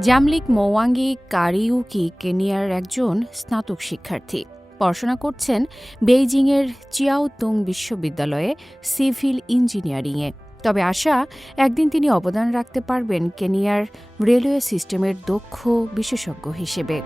জামলিক মোয়াঙ্গি কারিউকি কেনিয়ার একজন স্নাতক শিক্ষার্থী। পড়াশোনা করছেন বেইজিংয়ের চিয়াওতুং বিশ্ববিদ্যালয়ে সিভিল ইঞ্জিনিয়ারিংয়ে। তবে আশা, একদিন তিনি অবদান রাখতে পারবেন কেনিয়ার রেলওয়ে সিস্টেমের দক্ষ বিশেষজ্ঞ হিসেবে।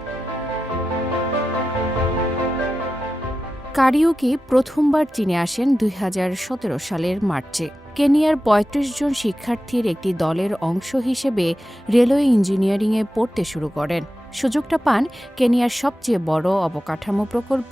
কারিউকি প্রথমবার চীনে আসেন দুই হাজার সতেরো সালের মার্চে। কেনিয়ার ৩৫ জন শিক্ষার্থীর একটি দলের অংশ হিসেবে রেলওয়ে ইঞ্জিনিয়ারিংয়ে পড়তে শুরু করেন। সুযোগটা পান কেনিয়ার সবচেয়ে বড় অবকাঠামো প্রকল্প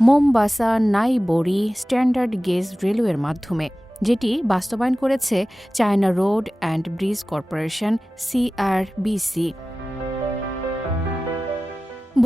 মোমবাসা নাইবোরি স্ট্যান্ডার্ড গেজ রেলওয়ের মাধ্যমে, যেটি বাস্তবায়ন করেছে China road and bridge corporation CRBC.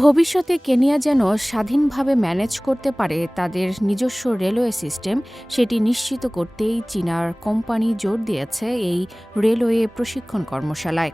ভবিষ্যতে কেনিয়া যেন স্বাধীনভাবে ম্যানেজ করতে পারে তাদের নিজস্ব রেলওয়ে সিস্টেম, সেটি নিশ্চিত করতেই চীনার কোম্পানি জোর দিয়েছে এই রেলওয়ে প্রশিক্ষণ কর্মশালায়।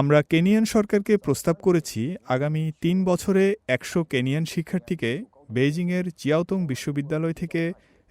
আমরা কেনিয়ান সরকারকে প্রস্তাব করেছি, আগামী তিন বছরে একশো কেনিয়ান শিক্ষার্থীকে বেইজিংয়ের চিয়াওতং বিশ্ববিদ্যালয় থেকে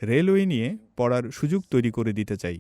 রেলওয়ে নিয়ে পড়ার সুযোগ তৈরি করে দিতে চাই।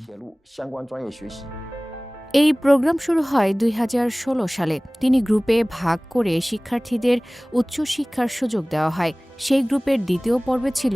এই প্রোগ্রাম শুরু হয় দুই হাজার ষোলো সালে। তিনি গ্রুপে ভাগ করে শিক্ষার্থীদের উচ্চশিক্ষার সুযোগ দেওয়া হয়। সেই গ্রুপের দ্বিতীয় পর্বে ছিল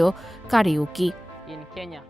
কারিউকি।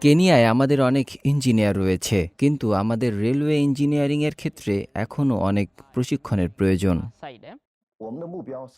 কেনিয়ায় আমাদের অনেক ইঞ্জিনিয়ার রয়েছে কিন্তু আমাদের রেলওয়ে ইঞ্জিনিয়ারিংয়ের ক্ষেত্রে এখনও অনেক প্রশিক্ষণের প্রয়োজন।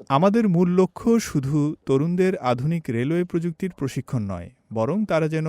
আমাদের মূল লক্ষ্য শুধু তরুণদের আধুনিক রেলওয়ে প্রযুক্তির প্রশিক্ষণ নয় বরং তারা যেন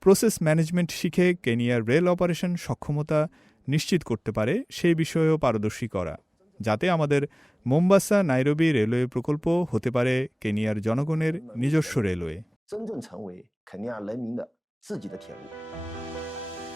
প্রসেস ম্যানেজমেন্ট শিখে কেনিয়ার রেল অপারেশন সক্ষমতা নিশ্চিত করতে পারে সেই বিষয়েও পারদর্শী করা, যাতে আমাদের মোম্বাসা নাইরবি রেলওয়ে প্রকল্প হতে পারে কেনিয়ার জনগণের নিজস্ব রেলওয়ে।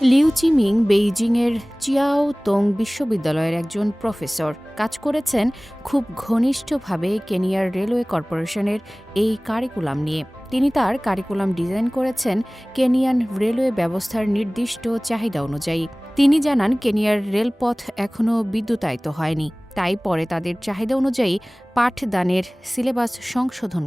লিউ চিমিং বেইজিংয়ের চিয়াও তং বিশ্ববিদ্যালয়ের একজন প্রফেসর কাজ করেছেন খুব ঘনিষ্ঠভাবে কেনিয়ার রেলওয়ে কর্পোরেশনের এই কারিকুলাম নিয়ে। তিনি তার কারিকুলাম ডিজাইন করেছেন কেনিয়ান রেলওয়ে ব্যবস্থার নির্দিষ্ট চাহিদা অনুযায়ী। তিনি জানান কেনিয়ার রেলপথ এখনও বিদ্যুতায়িত হয়নি। তাই পরে তাদের চাহিদা অনুযায়ী পাঠদানের সিলেবাস সংশোধন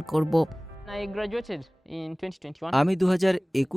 করব। I graduated in 2021. আমি দু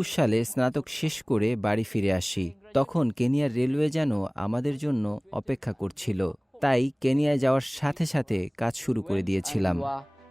সালে স্নাতক শেষ করে বাড়ি ফিরে আসি। তখন কেনিয়ার রেলওয়ে যেন আমাদের জন্য অপেক্ষা করছিল। তাই কেনিয়ায় যাওয়ার সাথে সাথে কাজ শুরু করে দিয়েছিলাম।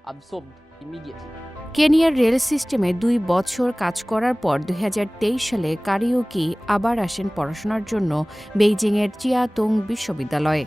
Absorbed immediately. কেনিয়ার রেল সিস্টেমে দুই বছর কাজ করার পর দুই হাজার তেইশ সালে কারিওকি আবার আসেন পড়াশোনার জন্য বেইজিংয়ের চিয়াতং বিশ্ববিদ্যালয়ে।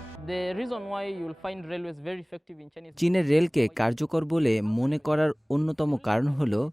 চীনের রেলকে কার্যকর বলে মনে করার অন্যতম কারণ হল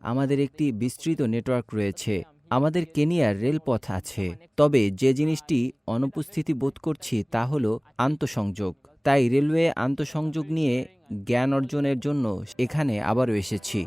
আমাদের একটি বিস্তৃত নেটওয়ার্ক রয়েছে। আমাদের কেনিয়ার রেলপথ আছে। তবে যে জিনিসটি অনুপস্থিতি বোধ করছি তা হল আন্তঃসংযোগ। তাই রেলওয়ে আন্তঃসংযোগ নিয়ে জ্ঞান অর্জনের জন্য এখানে আবারও এসেছি।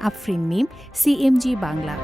আফরিন মিম সিএমজি বাংলা।